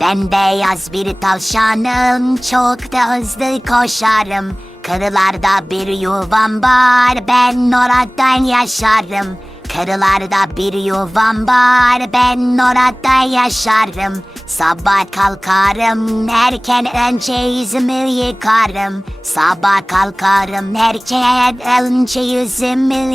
Ben beyaz bir tavşanım, çok da hızlı koşarım. Kırılarda bir yuvam var, ben oradan yaşarım. Kırılarda bir yuvam var, ben orada yaşarım. Sabah kalkarım, erken önce yüzümü yıkarım. Sabah kalkarım, erken önce yüzümü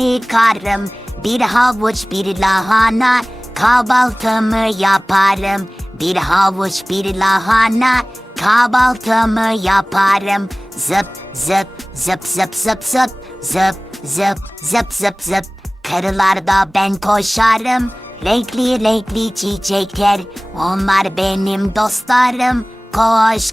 yıkarım. Bir havuç bir lahana, kahvaltımı yaparım. Bir havuç bir lahana, kahvaltımı yaparım. Zıp zıp zıp zıp zıp zıp zıp zıp zıp zıp zıp. Karılarda ben koşarım. Renkli renkli çiçekler, onlar benim dostlarım. Koş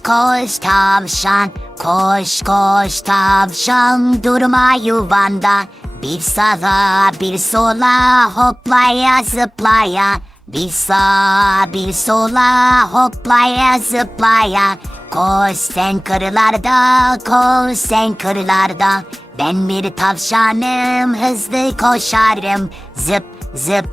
koş tavşan, koş koş tavşan, durma yuvanda. Bir sağa bir sola hoplaya zıplaya. Bir sağa bir sola hoplaya zıplaya Koş sen kırlarda koş sen kırlarda Ben bir tavşanım hızlı koşarım Zıp zıp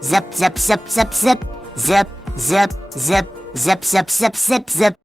zıp zıp zıp zıp zıp Zıp zıp zıp zıp zıp zıp zıp zıp